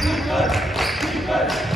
Viva! Viva!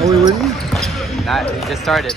Oh, we wouldn't? Not, we just started.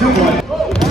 Two one.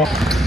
Wow.